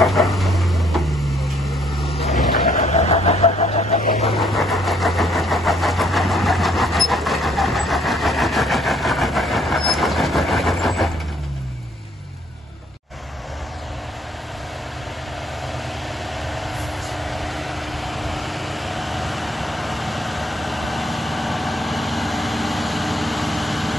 Okay.